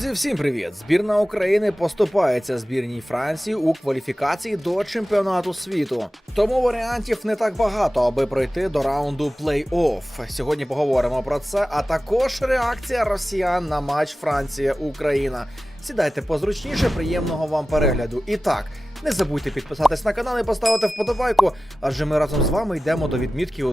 Друзі, всім привіт! Збірна України поступається збірній Франції у кваліфікації до чемпіонату світу. Тому варіантів не так багато, аби пройти до раунду плей-офф. Сьогодні поговоримо про це, а також реакція росіян на матч Франція-Україна. Сідайте позручніше, приємного вам перегляду. І так, не забудьте підписатись на канал і поставити вподобайку, адже ми разом з вами йдемо до відмітки у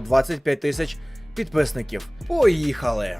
25 тисяч підписників. Поїхали!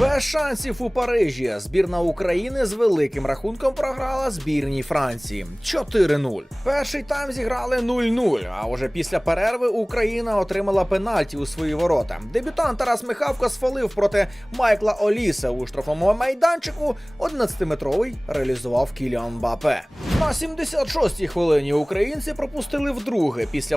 Без шансів у Парижі збірна України з великим рахунком програла збірній Франції 4-0. Перший тайм зіграли 0-0, а уже після перерви Україна отримала пенальті у свої ворота. Дебютант Тарас Михавко сфалив проти Майкла Оліса у штрафному майданчику. 11-метровий реалізував Кіліан Бапе. На 76-й хвилині українці пропустили вдруге. Після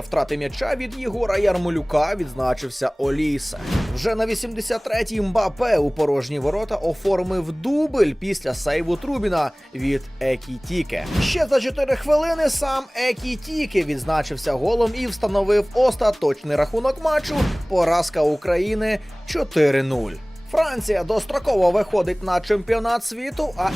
втрати м'яча від Єгора Ярмолюка відзначився Оліса. Вже на 83-й Мбапе у порожні ворота оформив дубль після сейву Трубіна від Екітіке. Ще за 4 хвилини сам Екітіке відзначився голом і встановив остаточний рахунок матчу. Поразка України 4-0. Франція достроково виходить на чемпіонат світу, а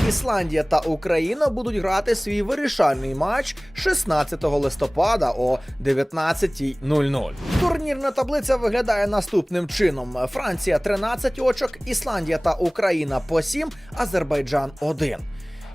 Ісландія та Україна будуть грати свій вирішальний матч 16 листопада о 19.00. Турнірна таблиця виглядає наступним чином: Франція 13 очок, Ісландія та Україна по 7, Азербайджан 1.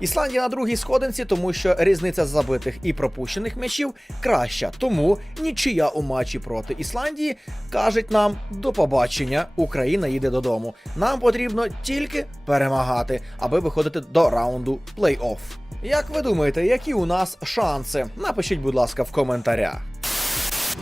Ісландія на другій сходинці, тому що різниця забитих і пропущених м'ячів краща. Тому нічия у матчі проти Ісландії кажуть нам до побачення. Україна їде додому. Нам потрібно тільки перемагати, аби виходити до раунду плей-офф. Як ви думаєте, які у нас шанси? Напишіть, будь ласка, в коментарях.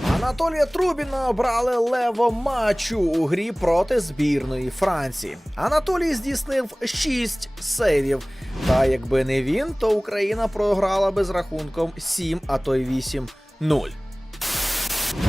Анатолія Трубіна обрали лево матчу у грі проти збірної Франції. Анатолій здійснив 6 сейвів. Та якби не він, то Україна програла би з рахунком 7, а то й 8-0.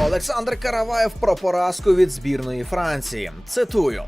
Олександр Караваєв про поразку від збірної Франції. Цитую.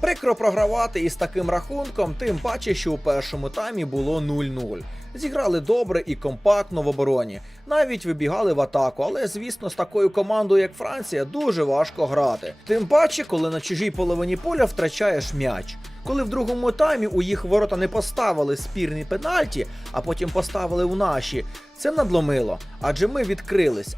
Прикро програвати із таким рахунком, тим паче, що у першому таймі було 0-0. Зіграли добре і компактно в обороні. Навіть вибігали в атаку, але звісно, з такою командою, як Франція, дуже важко грати. Тим паче, коли на чужій половині поля втрачаєш м'яч. Коли в другому таймі у їх ворота не поставили спірні пенальті, а потім поставили у наші, це надломило, адже ми відкрились,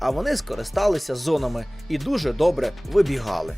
а вони скористалися зонами і дуже добре вибігали.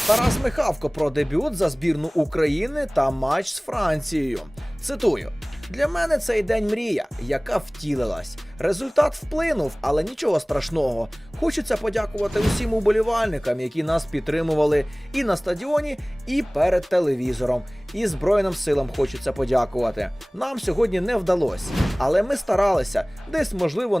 Тарас Михавко про дебют за збірну України та матч з Францією. Цитую: для мене цей день мрія, яка втілилась. Результат вплинув, але нічого страшного. Хочеться подякувати усім уболівальникам, які нас підтримували і на стадіоні, і перед телевізором. І Збройним силам хочеться подякувати. Нам сьогодні не вдалося, але ми старалися. Десь, можливо,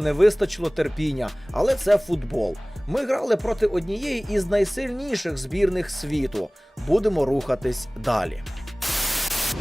не вистачило терпіння, але це футбол. Ми грали проти однієї із найсильніших збірних світу. Будемо рухатись далі.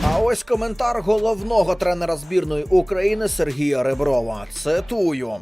А ось коментар головного тренера збірної України Сергія Реброва. Цитую.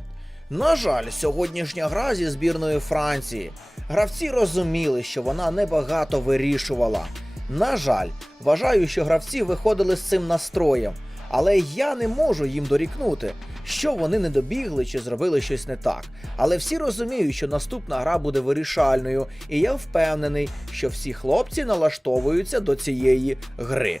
На жаль, сьогоднішня гра зі збірної Франції. Гравці розуміли, що вона небагато вирішувала. На жаль, вважаю, що гравці виходили з цим настроєм, але я не можу їм дорікнути, що вони не добігли чи зробили щось не так. Але всі розуміють, що наступна гра буде вирішальною, і я впевнений, що всі хлопці налаштовуються до цієї гри,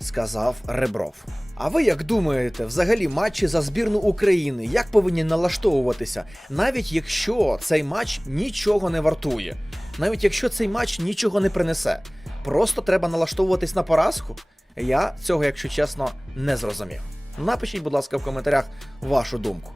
сказав Ребров. А ви як думаєте, взагалі матчі за збірну України як повинні налаштовуватися, навіть якщо цей матч нічого не вартує, навіть якщо цей матч нічого не принесе, просто треба налаштовуватись на поразку? Я цього, якщо чесно, не зрозумів. Напишіть, будь ласка, в коментарях вашу думку.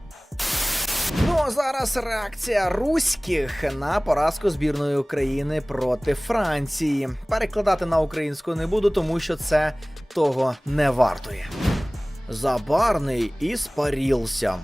Ну а зараз реакція руських на поразку збірної України проти Франції. Перекладати на українську не буду, тому що це того не вартує. Забарний испарился.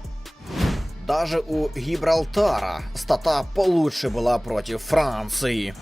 Даже у Гібралтара стата получше була проти Франції.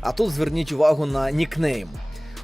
А тут зверніть увагу на нікнейм.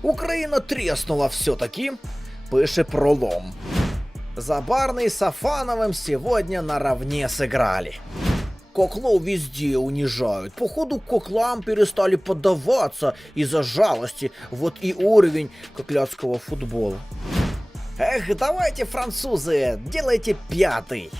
Україна треснула все-таки, пише пролом. Забарный с Сафановым сегодня наравне сыграли. Коклов везде унижают. Походу, коклам перестали поддаваться из-за жалости. Вот и уровень кокляцкого футбола. Эх, давайте, французы, делайте пятый.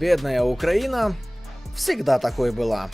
Бедная Украина всегда такой была.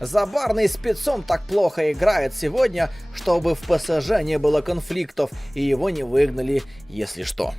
Забарный спецом так плохо играет сегодня, чтобы в ПСЖ не было конфликтов и его не выгнали, если что.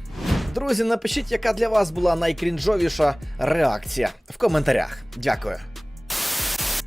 Друзі, напишіть, яка для вас була найкрінжовіша реакція в коментарях. Дякую.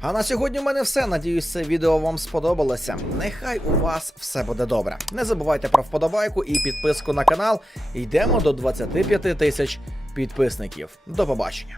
А на сьогодні в мене все. Надіюсь, це відео вам сподобалося. Нехай у вас все буде добре. Не забувайте про вподобайку і підписку на канал. Йдемо до 25 тисяч підписників. До побачення.